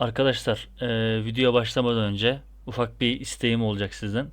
Arkadaşlar, eee videoya başlamadan önce ufak bir isteğim olacak sizden.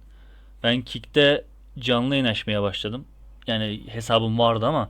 Ben Kick'te canlı yayın açmaya başladım. Yani hesabım vardı ama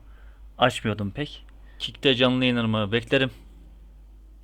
açmıyordum pek. Kick'te canlı yayınlarımı beklerim.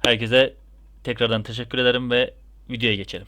Herkese tekrardan teşekkür ederim ve videoya geçelim.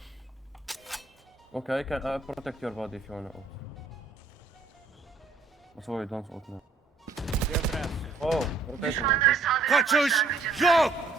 Okay, I can uh, protect your body if you wanna ult. Sorry, don't ult now. Oh, rotation. Kaçış yok.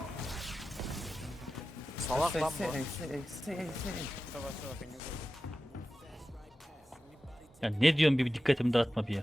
Salak lan bu. eksi, eksi, eksi. Ya ne diyorsun bir, bir dikkatimi dağıtma bir ya.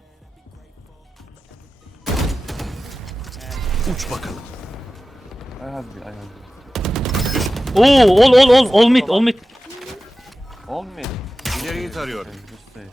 Uç bakalım. I have the, I have the. Oo, ol ol ol ol mid ol mid. All mid. İleriyi tarıyorum. Okay, just stay.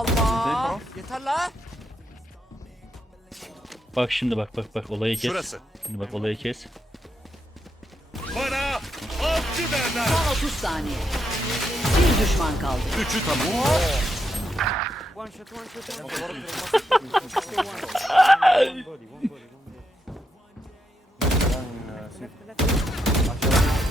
Allah. Yeter la. Bak şimdi bak bak bak olayı kes. Şurası. Şimdi bak olayı kes. Bana avcı derler. Son 30 saniye. Bir düşman kaldı. Üçü tamam. One shot one shot. one shot. One, sit.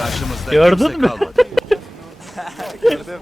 Karşımızda Gördün mü?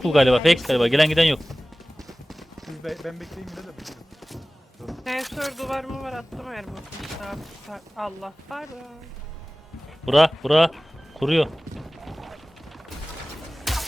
Bu galiba pek galiba gelen giden yok. Siz be- ben bekleyeyim yine de. Sensör duvar mı var attım her bakmıştı abi. Allah pardon. Bura bura kuruyor.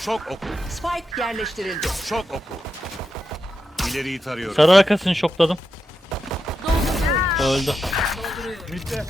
Şok oku. Spike yerleştirildi. Şok oku. İleriyi tarıyorum. Sarı arkasını şokladım. Öldü. Mid'de.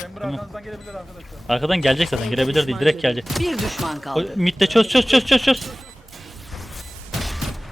Chamber arkanızdan gelebilir arkadaşlar. Arkadan gelecek zaten girebilir değil direkt gelecek. Bir düşman kaldı. midde çöz çöz çöz çöz çöz.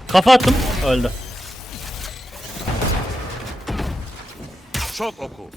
Kafa attım öldü. Şok oku.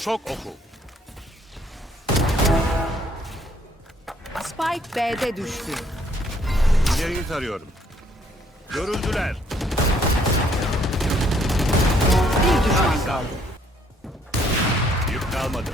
Şok oku. Spike B'de düştü. İleriyi tarıyorum. Görüldüler. Bir düşman kaldı. Yük kalmadı.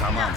Tamam.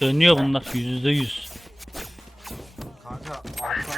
Dönüyor bunlar yüzde yüz. Kanka arka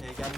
şey geldi.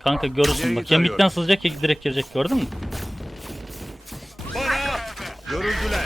Kanka görürsün bak. Kemikten sızacak ya direkt girecek gördün mü? Bana görüldüler.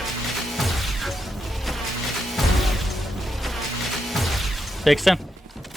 80.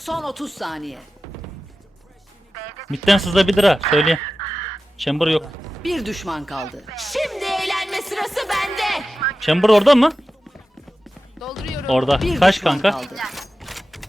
Son 30 saniye. Midden sızabilir ha söyleyeyim. Chamber yok. Bir düşman kaldı. Şimdi eğlenme sırası bende. Chamber orada mı? Orada. Bir Kaç düşman kanka? kaldı.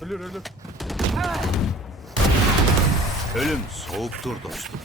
Ölür ölür. Ölüm soğuktur dostum.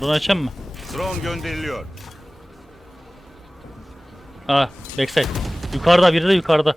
Drone açayım mı? Drone gönderiliyor. Ha, backside. Yukarıda biri de yukarıda.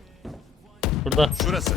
Burada. Şurası.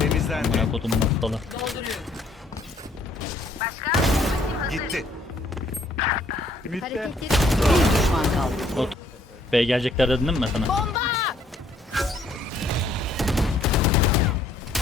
Temizlendi. Bana kodum noktalı. Gitti. Mid'de. Bir düşman kaldı. B gelecekler dedim değil mi sana?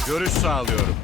Görüş sağlıyorum.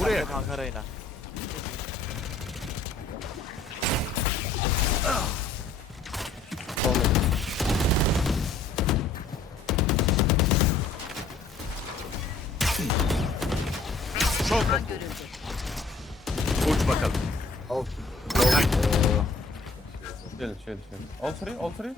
Buraya. Kanka Reyna. Çok oku. Uç bakalım. Chill, chill, chill. All three, all three?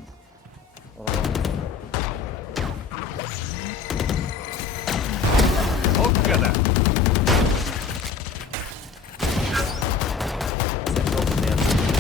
O kadar.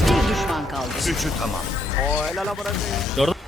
Bir düşman kaldı. Üçü tamam. Oo helal koyayım. Gördün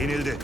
Yenildi.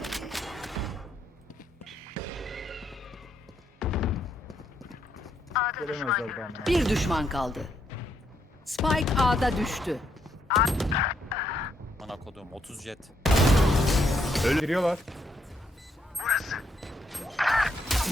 Gelemezler daha amına. Bir düşman kaldı. Spike A'da düştü. Ana kodum 30 jet. Giriyorlar.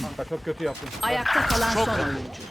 Kanka çok kötü yaptın. Ayakta kalan son oyuncu.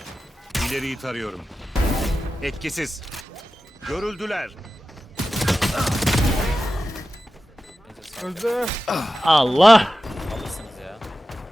İleriyi tarıyorum. Etkisiz. Görüldüler. Öldü. Allah! Alırsınız ya.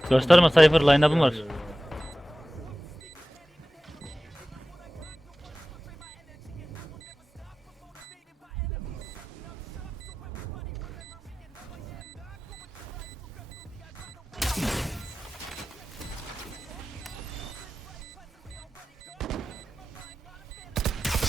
Gösterme Cypher line-up'ım var.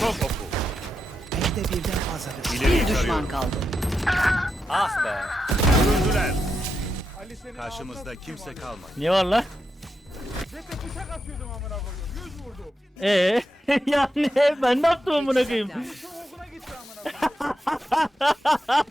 Çok oku. Bir İleriyi düşman tarıyorum. kaldı. Ah be. Senin Karşımızda kimse kalmadı. Ne var la? Ali. Zete bıçak atıyordum amına koyuyorum. Yüz vurdum. Ee, ya ne? Ben ne yaptım amına koyayım? Şu okuna gitti amına koyayım.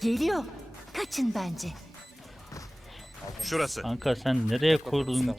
Geliyor. Kaçın bence. Şurası. Kanka sen nereye koydun?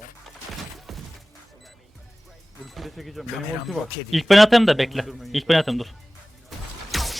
Ultiyle çekeceğim. Benim ulti var. İlk ben atayım da bekle. İlk ben atayım dur.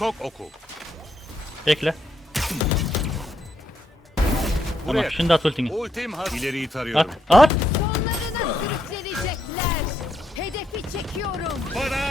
Çok oku. Bekle. Tamam Buraya. şimdi at ultini. Ultim hazır. İleriyi At tarıyorum. at. Sonlarına sürüklenecekler. Hedefi çekiyorum. Bana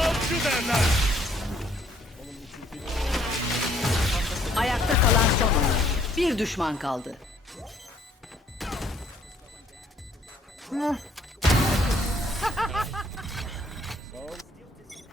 avcı derler. Ayakta kalan son oyun. Bir düşman kaldı.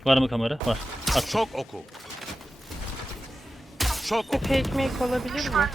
Var mı kamera? Var. At. Çok oku. Çok oku. Fake make olabilir mi?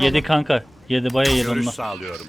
Yedi kanka. Yedi baya yedi Görüş onunla. sağlıyorum.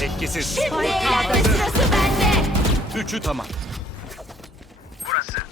Etkisiz. Eğlenme sırası bende. Üçü tamam.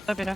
Da biri.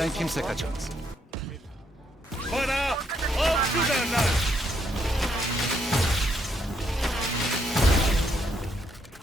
Gözümden kimse kaçamaz. Bana avcı derler.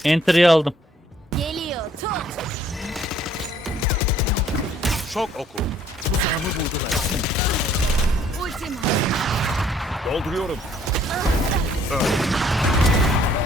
Enter'ı aldım. Geliyor tut. Çok oku. Ultim Dolduruyorum. Öl.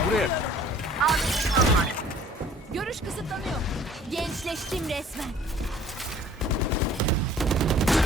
Buraya. Görüş kısıtlanıyor. Gençleştim resmen.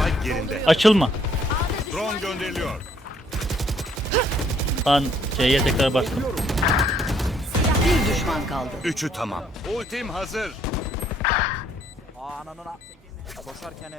Spike yerinde. Açılma. Drone gönderiliyor. Ben C'ye tekrar bastım. Bir düşman kaldı. Üçü tamam. Ultim hazır. Aa ananına. Koşarken.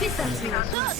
Tut.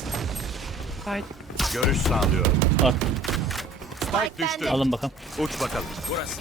Haydi. Görüş sağlıyorum. At. Spike düştü. Alın bakalım. Uç bakalım. Burası.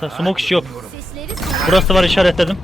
Sa- Smoke işi yok. Sesleri. Burası var işaretledim.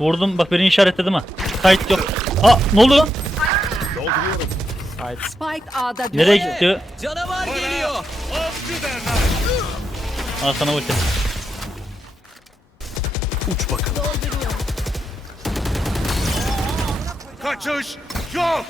Vurdum bak beni işaretledim ha. Kayıt yok. Aa ne oldu lan? Spike A'da. Nereye gitti? Canavar geliyor. Al sana ulti. Uç bakalım. Kaçış yok.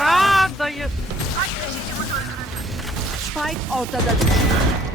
Aa dayı. Spike ortada düştü.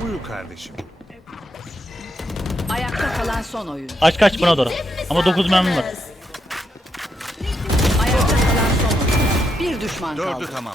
Uyu kardeşim. Ayakta kalan son oyun. Aç kaç buna doğru. Ama 9 mermim var. Ayakta kalan son oyun. Bir düşman Dördü kaldı. tamam.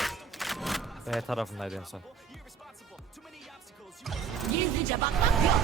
B tarafındaydı en son. Gizlice bakmak yok.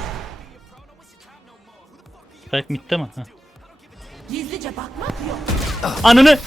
Spike midde mi? Ha. Gizlice bakmak yok. Ananı!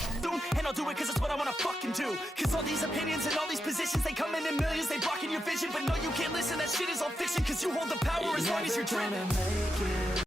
And I'll do it cause it's what I wanna fucking do. Cause all these opinions and all these positions, they come in in millions, they blocking your vision. But no, you can't listen, that shit is all fiction. Cause you hold the power as long as you're dreaming.